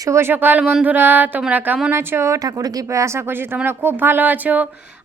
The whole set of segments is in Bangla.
শুভ সকাল বন্ধুরা, তোমরা কেমন আছো? ঠাকুর কৃপায় আশা করছি তোমরা খুব ভালো আছো।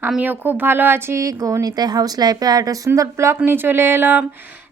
আমিও খুব ভালো আছি। গৌনিতে হাউস লাইফে একটা সুন্দর ব্লগ নিয়ে চলে এলাম।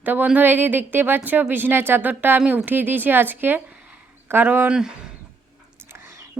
তো বন্ধুরা, এই যে দেখতেই পাচ্ছ, বিছনার চাদরটা আমি উঠিয়ে দিয়েছি আজকে। কারণ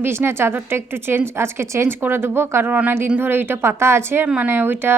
বিছনার চাদরটা একটু চেঞ্জ আজকে চেঞ্জ করে দেবো। কারণ অনেক দিন ধরে ওইটা পাতা আছে মানে ওইটা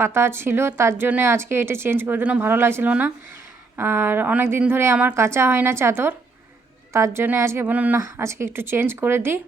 পাতা ছিল, তার জন্য আজকে এটা চেঞ্জ করে দিলাম, ভালো লাগছিল না। আর অনেক দিন ধরে আমার কাঁচা হয় না চাদর। তার জন্য আজকে বললাম না আজকে একটু চেঞ্জ করে দিই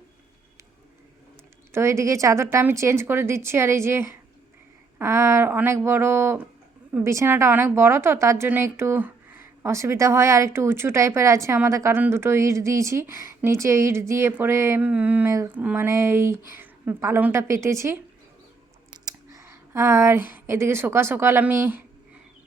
তো এইদিকে চাদরটা আমি চেঞ্জ করে দিচ্ছি আর এই যে, আর অনেক বড় বিছানাটা অনেক বড় তো, তার জন্য একটু অসুবিধা হয় আর একটু উঁচু টাইপের আছে আমাদের, কারণ দুটো ইট দিয়েছি। নিচে ইট দিয়ে পরে মানে এই পালংটা পেতেছি। আর এদিকে সকাল সকাল আমি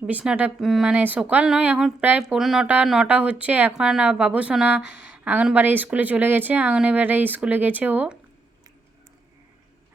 বিছনাটা মানে সকাল নয়, এখন প্রায় পৌনে নটা নটা হচ্ছে। এখন আর বাবু সোনা আঙ্গনবাড়ি স্কুলে চলে গেছে। আঙ্গনবাড়ি স্কুলে গেছে ও।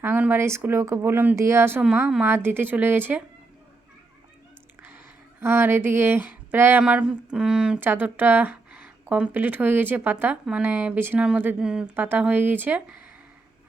আঙ্গনবাড়ি স্কুলে ওকে বললাম, দিয়ে আসো মা মা দিতে চলে গেছে। আর এদিকে প্রায় আমার চাদরটা কমপ্লিট হয়ে গেছে, পাতা মানে বিছানার মধ্যে পাতা হয়ে গেছে।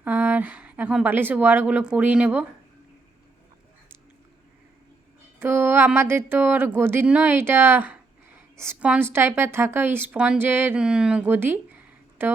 আর এখন বালিশ ওয়ারগুলো পরিয়ে নেব। তো আমাদের তো আর গদির নয়, এটা স্পঞ্জ টাইপের থাকা ওই স্পঞ্জের গদি। তো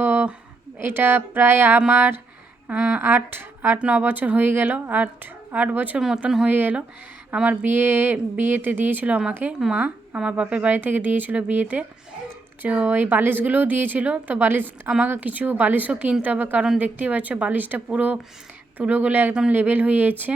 এটা প্রায় আমার আট আট, ন বছর হয়ে গেল, আট আট বছর মতন হয়ে গেল। আমার বিয়ে, বিয়েতে দিয়েছিল আমাকে মা, আমার বাপের বাড়ি থেকে দিয়েছিল বিয়েতে। তো এই বালিশগুলোও দিয়েছিল, তো বালিশ, আমাকে কিছু বালিশও কিনতে হবে, কারণ দেখতেই পাচ্ছ বালিশটা পুরো তুলোগুলো একদম লেবেল হয়ে যাচ্ছে।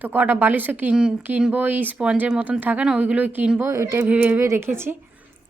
তো কটা বালিশও কিন, কিনবো, এই স্পঞ্জের মতন থাকে না, ওইগুলোই কিনবো, ওইটাই ভেবে ভেবে রেখেছি।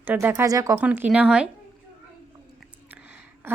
তো দেখা যাক কখন কিনা হয়।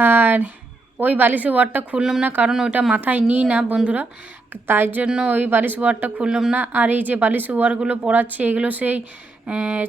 আর ওই বালিশ ওয়ারটা খুললাম না, কারণ ওইটা মাথায় নিই না বন্ধুরা। তাই জন্য ওই বালিশ ওয়ারটা খুললাম না। আর এই যে বালিশ ওয়ারগুলো পরাচ্ছে এগুলো সেই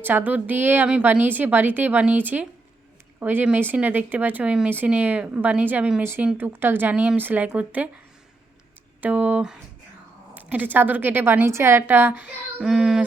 চাদর দিয়ে আমি বানিয়েছি, বাড়িতেই বানিয়েছি। ওই যে মেশিনটা দেখতে পাচ্ছ, ওই মেশিনে বানিয়েছি, আমি মেশিন টুকটাক জানি আমি সেলাই করতে। তো এটা চাদর কেটে বানিয়েছি আর একটা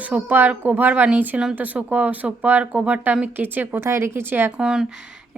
সোপার কভার বানিয়েছিলাম। তো সোফা সোফার কভারটা আমি কেচে কোথায় রেখেছি এখন,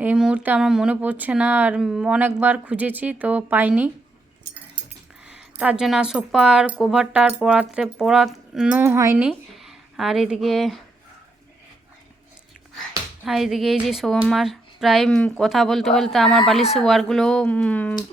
এই মুহূর্তে আমার মনে পড়ছে না আর অনেকবার খুঁজেছি তো পাইনি। তার জন্য আর সোফার কভারটা আর পড়াতে, পড়ানো হয়নি। আর এদিকে আর এদিকে এই যে আমার প্রায় কথা বলতে বলতে আমার বালিশের ওয়ারগুলো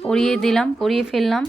পরিয়ে দিলাম, পরিয়ে ফেললাম।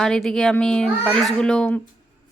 আর এদিকে আমি বালিশগুলো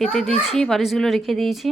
পেতে দিয়েছি, বালিশগুলো রেখে দিয়েছি।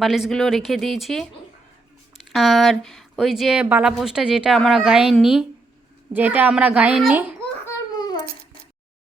বালিশগুলো রেখে দিয়েছি। আর ওই যে বালাপোস্টটা যেটা আমরা গায়ে নিই যেটা আমরা গায়ে নিই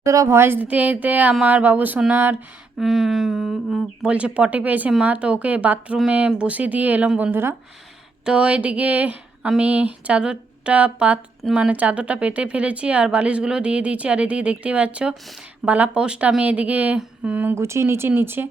তোরা ভয়েস দিতে দিতে আমার বাবু সোনার বলছে পটে পেয়েছে মা, তো ওকে বাথরুমে বসিয়ে দিয়ে এলাম বন্ধুরা। তো এদিকে আমি চাদরটা পাত মানে চাদরটা পেতে ফেলেছি আর বালিশগুলো দিয়ে দিয়েছি। আর এদিকে দেখতেই পাচ্ছ, বালা পোস্টটা আমি এদিকে গুছিয়ে নিচে নিচে।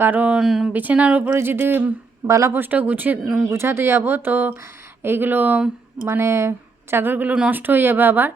কারণ বিছানার উপরে যদি বালা পোস্টটা গুছিয়ে গুছাতে যাব, তো এইগুলো মানে চাদরগুলো নষ্ট হয়ে যাবে আবার।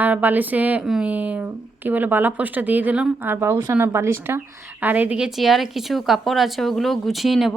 আর বালিশে কী বলে, বালা পোস্টটা দিয়ে দিলাম আর বাবুসানার বালিশটা। আর এদিকে চেয়ারে কিছু কাপড় আছে ওগুলো গুছিয়ে নেব।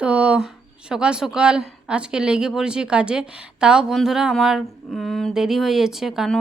তো সকাল সকাল আজকে লেগে পড়েছি কাজে। তাও বন্ধুরা আমার দেরি হয়ে যাচ্ছে কেন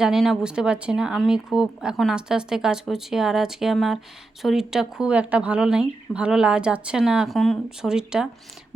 জানি না, বুঝতে পারছি না। আমি খুব এখন আস্তে আস্তে কাজ করছি আর আজকে আমার শরীরটা খুব একটা ভালো নেই। ভালো লা, যাচ্ছে না এখন শরীরটা।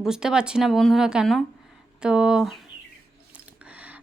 বুঝতে পারছি না বন্ধুরা কেন। তো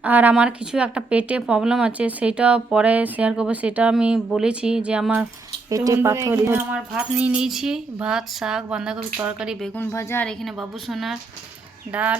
আর আমার কিছু একটা পেটে প্রবলেম আছে সেটা পরে শেয়ার করব। সেটা আমি বলেছি যে আমার পেটে পাথর আমার ভাত নিয়ে নিয়েছি। ভাত শাক বাঁধাকপি তরকারি বেগুন ভাজা আর এখানে বাবু সোনার ডাল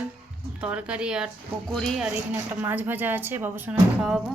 তরকারি আর পকোড়ি আর এখানে একটা মাছ ভাজা আছে বাবু সোনার খাওয়াবো।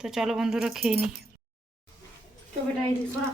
তো চলো বন্ধুরা খেয়ে নিই তো এই দিক সরা।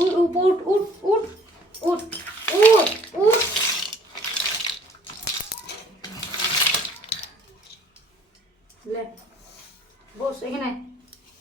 উঠ উঠ উঠ উঠ উঠ উঠ উঠ। বস এখানে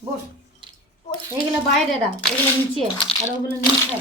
বস। এইগুলো বাইরে রাখ এগুলো নিচে আর ওগুলো নিচে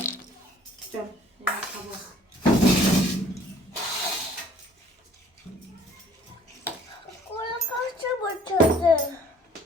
চল খাব।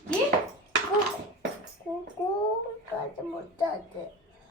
কি?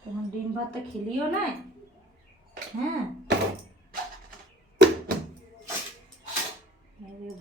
তখন ডিম ভাতটা খেলিও না? হ্যাঁ?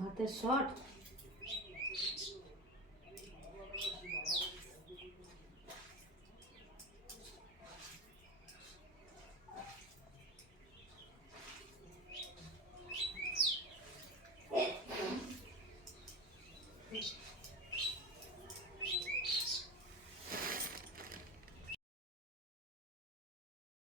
ভাতের শট।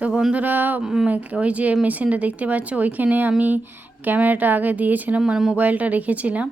তো বন্ধুরা ওই যে মেশিনটা দেখতে পাচ্ছ, ওইখানে আমি ক্যামেরাটা আগে দিয়েছিলাম মানে মোবাইলটা রেখেছিলাম।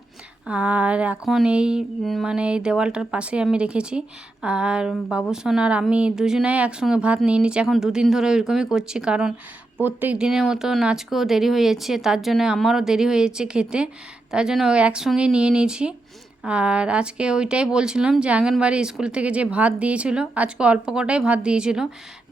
আর এখন এই মানে এই দেওয়ালটার পাশে আমি রেখেছি। আর বাবুসোন আর আমি দুজনেই একসঙ্গে ভাত নিয়ে নিচ্ছি। এখন দুদিন ধরে ওইরকমই করছি, কারণ প্রত্যেক দিনের মতো নাচকেও দেরি হয়ে যাচ্ছে, তার জন্য আমারও দেরি হয়ে যাচ্ছে খেতে। তার জন্য একসঙ্গে নিয়ে নিয়েছি। আর আজকে ওইটাই বলছিলাম যে আঙ্গনবাড়ি স্কুল থেকে যে ভাত দিয়েছিল, আজকে অল্প কটাই ভাত দিয়েছিল।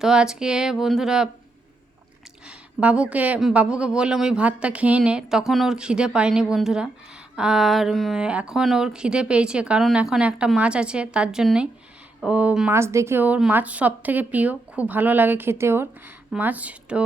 তো আজকে বন্ধুরা বাবুকে বাবুকে বললাম ওই ভাতটা খেয়ে নে, তখন ওর খিদে পায়নি বন্ধুরা। আর এখন ওর খিদে পেয়েছে, কারণ এখন একটা মাছ আছে তার জন্যেই ও মাছ দেখে ওর মাছ সব থেকে প্রিয়, খুব ভালো লাগে খেতে ওর মাছ। তো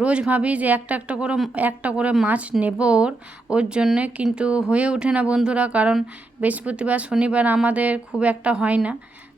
রোজ ভাবি যে একটা একটা করে একটা করে মাছ নেব ওর। ওর জন্যে কিন্তু হয়ে ওঠে না বন্ধুরা, কারণ বৃহস্পতিবার, শনিবার আমাদের খুব একটা হয় না,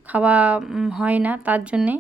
খাওয়া হয় না তার জন্যে।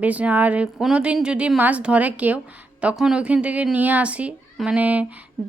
বেশ, আর কোনো দিন যদি মাছ ধরে কেউ, তখন ওইখান থেকে নিয়ে আসি মানে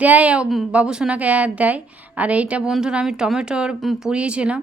দেয় বাবুসোনাকে দেয়। আর এইটা বন্ধুরা আমি টমেটোর পুড়িয়েছিলাম,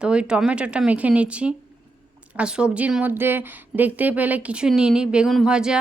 তো ওই টমেটোটা মেখে নিচ্ছি। আর সবজির মধ্যে দেখতেই পেলে কিছু নিইনি, বেগুন ভাজা,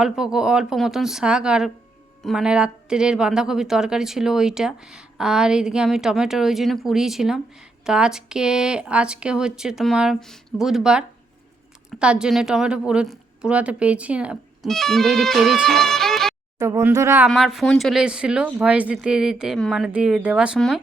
অল্প অল্প মতন শাক আর মানে রাত্রের বাঁধাকপি তরকারি ছিল ওইটা। আর এইদিকে আমি টমেটোর ওই জন্য পুড়িয়েছিলাম তো আজকে আজকে হচ্ছে তোমার বুধবার, তার জন্য টমেটো পুরো, পুরাতে পেয়েছি পেরেছি। তো বন্ধুরা, আমার ফোন চলে এসেছিল ভয়েস দিতে দিতে মানে দেওয়ার সময়।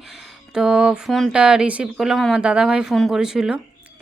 তো ফোনটা রিসিভ করলাম, আমার দাদাভাই ফোন করেছিল।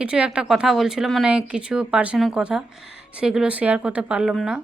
কিছু একটা কথা বলছিল মানে কিছু পার্সোনাল কথা, সেগুলো শেয়ার করতে পারলাম না।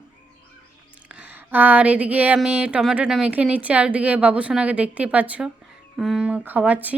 আর এদিকে আমি টমেটোটা মেখে নিচ্ছি, আর এদিকে বাবুসোনাকে দেখতেই পাচ্ছ খাওয়াচ্ছি।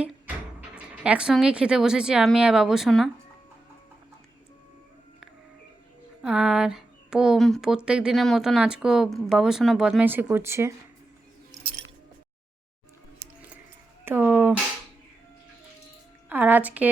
একসঙ্গে খেতে বসেছি আমি আর বাবুসোনা আর প্রত্যেক দিনের মতন আজকেও বাবুসোনা বদমাইশি করছে। তো, আর আজকে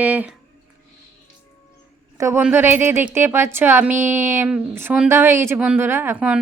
তো বন্ধুরা, এই দিকে দেখতেই পাচ্ছ, আমি সন্ধ্যা হয়ে গেছে বন্ধুরা। এখন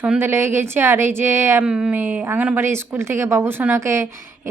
সন্ধে লেগে গেছে। আর এই যে আমি আঙ্গনবাড়ি স্কুল থেকে বাবুসোনাকে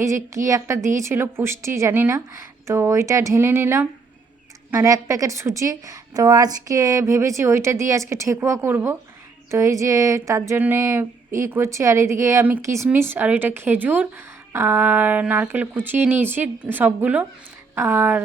এই যে কি একটা দিয়েছিল পুষ্টি, জানি না। তো ওইটা ঢেলে নিলাম। আর এক প্যাকেট সুচি তো আজকে ভেবেছি ওইটা দিয়ে আজকে ঠেকুয়া করব। তো এই যে তার জন্যে ই করছি। আর এদিকে আমি কিশমিশ আর ওইটা খেজুর আর নারকেল কুচিয়ে নিয়েছি সবগুলো। আর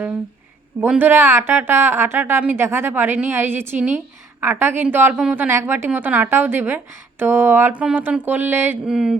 বন্ধুরা, আটাটা আটাটা আমি দেখাতে পারিনি। আর এই যে চিনি, আটা কিন্তু অল্প মতন, এক বাটি মতন আটাও দেবে। তো অল্প মতন করলে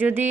যদি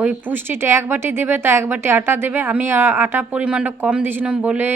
ওই পুষ্টিটা এক বাটি দেবে, তো এক বাটি আটা দেবে। আমি আটা পরিমাণটা কম দিয়েছিলাম বলে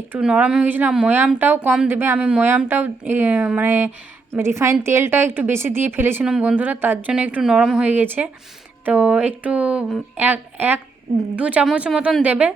একটু নরম হয়ে গেছিল, আর ময়ামটাও কম দেবে। আমি ময়ামটাও মানে রিফাইন তেলটাও একটু বেশি দিয়ে ফেলেছিলাম বন্ধুরা, তার জন্য একটু নরম হয়ে গেছে। তো একটু, এক এক, দু চামচ মতন দেবে।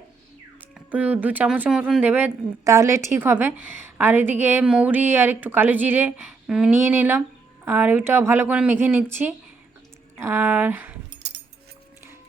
দু চামচের মতন দেবে, তাহলে ঠিক হবে। আর এদিকে মৌরি আর একটু কালো জিরে নিয়ে নিলাম। আর ওইটাও ভালো করে মেখে নিচ্ছি। আর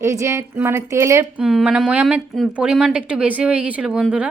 এই যে মানে তেলের মানে ময়ামের পরিমাণটা একটু বেশি হয়ে গিয়েছিল বন্ধুরা,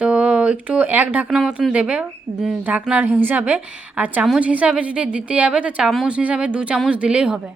তো একটু এক ঢাকনা মতন দেবে ঢাকনার হিসাবে। আর চামচ হিসাবে যদি দিতে যাবে, তো চামচ হিসাবে দু চামচ দিলেই হবে।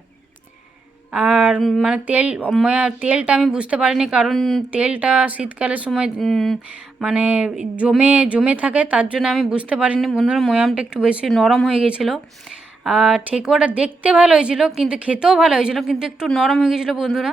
আর মানে তেল ময়া তেলটা আমি বুঝতে পারিনি, কারণ তেলটা শীতকালের সময় মানে জমে জমে থাকে, তার জন্য আমি বুঝতে পারিনি। বন্ধুরা, ময়ামটা একটু বেশি নরম হয়ে গেছিল। আর ঠেকুয়াটা দেখতে ভালো হয়েছিল, কিন্তু খেতেও ভালো হয়েছিল, কিন্তু একটু নরম হয়ে গেছিল বন্ধুরা।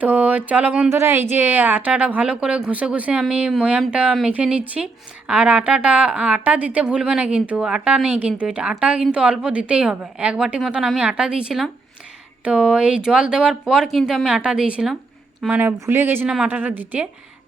তো চলো বন্ধুরা, এই যে আটাটা ভালো করে ঘষে ঘষে আমি ময়ামটা মেখে নিচ্ছি। আর আটাটা, আটা দিতে ভুলবে না কিন্তু, আটা নেই কিন্তু, এটা আটা কিন্তু অল্প দিতেই হবে। এক বাটি মতন আমি আটা দিয়েছিলাম। তো এই জল দেওয়ার পর কিন্তু আমি আটা দিয়েছিলাম। মানে ভুলে গেছিলাম আটাটা দিতে।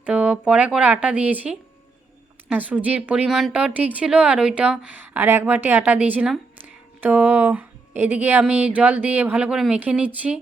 তো পরে করে আটা দিয়েছি। আর সুজির পরিমাণটাও ঠিক ছিল আর ওইটাও আর এক বাটি আটা দিয়েছিলাম। তো এদিকে আমি জল দিয়ে ভালো করে মেখে নিচ্ছি।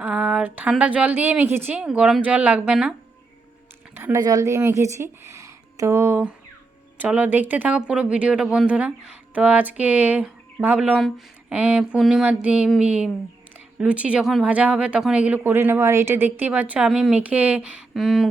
আর ঠান্ডা জল দিয়ে মেখেছি, গরম জল লাগবে না। ঠান্ডা জল দিয়ে মেখেছি। তো চলো দেখতে থাকো পুরো ভিডিওটা বন্ধুরা। তো আজকে ভাবলাম পূর্ণিমার দিন লুচি যখন ভাজা হবে তখন এগুলো করে নেব। আর এটা দেখতেই পাচ্ছ, আমি মেখে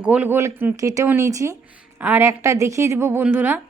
গোল গোল কেটেও নিয়েছি। আর একটা দেখিয়ে দিব বন্ধুরা।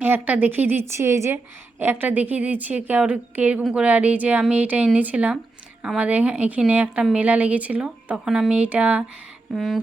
একটা দেখিয়ে দিচ্ছি এই যে, একটা দেখিয়ে দিচ্ছি কেউ কীরকম করে। আর এই যে আমি এটা এনেছিলাম, আমাদের এখা- এখানে একটা মেলা লেগেছিল। তখন আমি এটা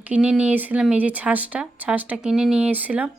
কিনে নিয়ে এসেছিলাম এই যে ছাঁচটা ছাঁচটা কিনে নিয়ে এসেছিলাম।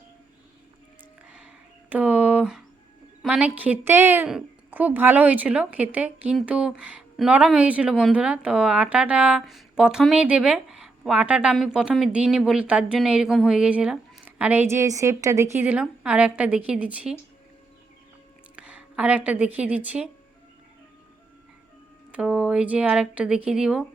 তো মানে খেতে খুব ভালো হয়েছিল, খেতে। কিন্তু নরম হয়ে গেছিল বন্ধুরা, তো আটাটা প্রথমেই দেবে। আটাটা আমি প্রথমে দিইনি বলে তার জন্য এরকম হয়ে গেছিল। আর এই যে শেপটা দেখিয়ে দিলাম, আর একটা দেখিয়ে দিচ্ছি। আর একটা দেখিয়ে দিচ্ছি। তো এই যে আর একটা দেখিয়ে দিব।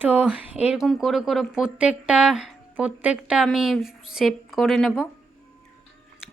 তো এরকম করে করে প্রত্যেকটা প্রত্যেকটা আমি শেপ করে নেব।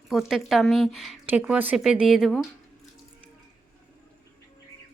প্রত্যেকটা আমি ঠেকুয়া শেপে দিয়ে দেব।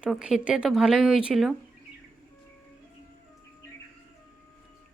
তো খেতে তো ভালোই হয়েছিল।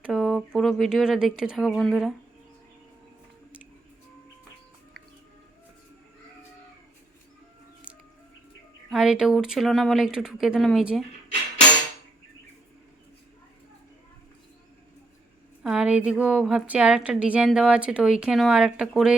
তো পুরো ভিডিওটা দেখতে থাকো বন্ধুরা। আর এটা উঠছিল না বলে একটু ঠুকে দিলাম এই যে। আর এইদিকেও ভাবছি আর একটা ডিজাইন দেওয়া আছে, তো ওইখানেও আর একটা করে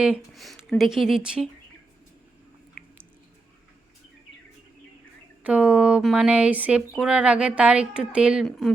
দেখিয়ে দিচ্ছি। তো মানে এই সেভ করার আগে তার একটু তেল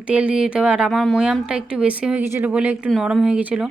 তেল দিয়ে দিতে হবে। আর আমার ময়ামটা একটু বেশি হয়ে গেছিল বলে একটু নরম হয়ে গেছিল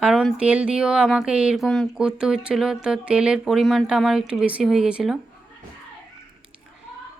কারণ তেল দিয়েও আমাকে এরকম করতে হচ্ছিল, তো তেলের পরিমাণটা আমার একটু বেশি হয়ে গেছিল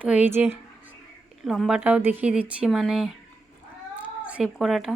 তো এই যে লম্বাটাও দেখিয়ে দিচ্ছি মানে সেভ করাটা।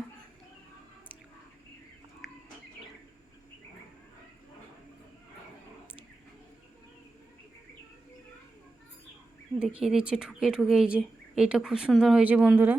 দেখিয়ে দিচ্ছি, ঠুকে ঠুকে এই যে, এইটা খুব সুন্দর হয়েছে বন্ধুরা।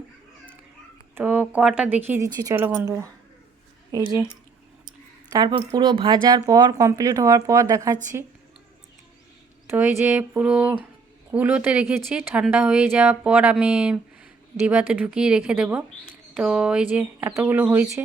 তো কটা দেখিয়ে দিচ্ছি, চলো বন্ধুরা। এই যে, তারপর পুরো ভাজার পর কমপ্লিট হওয়ার পর দেখাচ্ছি। তো এই যে পুরো কুলোতে রেখেছি, ঠান্ডা হয়ে যাওয়ার পর আমি ডিবাতে ঢুকিয়ে রেখে দেব। তো এই যে এতগুলো হয়েছে।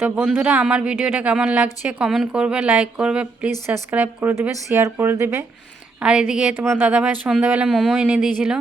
তো বন্ধুরা, আমার ভিডিওটা কেমন লাগছে? কমেন্ট করবে লাইক করবে প্লিজ সাবস্ক্রাইব করে দেবে শেয়ার করে দেবে। আর এদিকে তোমার দাদাভাই সন্ধ্যাবেলা মোমো এনে দিয়েছিল।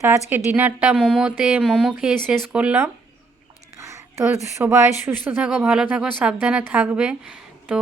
তো আজকে ডিনারটা মোমোতে মোমো খেয়ে শেষ করলাম। তো সবাই সুস্থ থাকো, ভালো থাকো, সাবধানে থাকবে। তো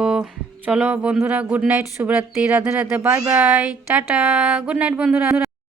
চলো বন্ধুরা গুড নাইট শুভরাত্রি, Radhe Radhe bye bye tata good night বন্ধুরা।